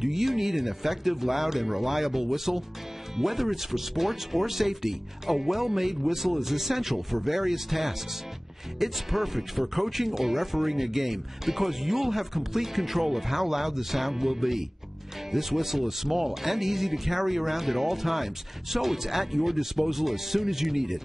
Do you need an effective, loud, and reliable whistle? Whether it's for sports or safety, a well made whistle is essential for various tasks. It's perfect for coaching or refereeing a game because you'll have complete control of how loud the sound will be. This whistle is small and easy to carry around at all times, so it's at your disposal as soon as you need it.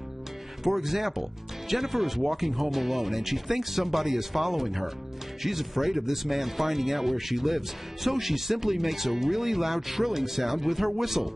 For example, Jennifer is walking home alone and she thinks somebody is following her. She's afraid of this man finding out where she lives, so she simply makes a really loud trilling sound with her whistle.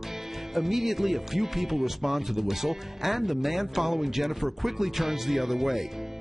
Immediately, a few people respond to the whistle, and the man following Jennifer quickly turns the other way.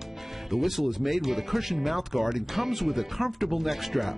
The whistle is made with a cushioned mouthguard and comes with a comfortable neck strap.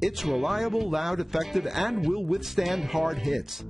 It's reliable, loud, effective, and will withstand hard hits.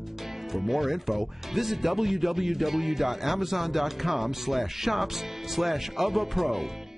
For more info, visit www.amazon.com slash shops slash AVA Pro.